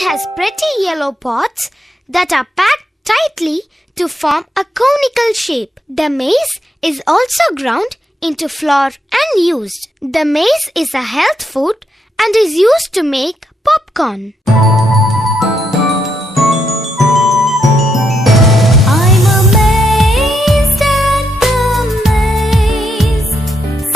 It has pretty yellow pods that are packed tightly to form a conical shape. The maize is also ground into flour and used. The maize is a health food and is used to make popcorn.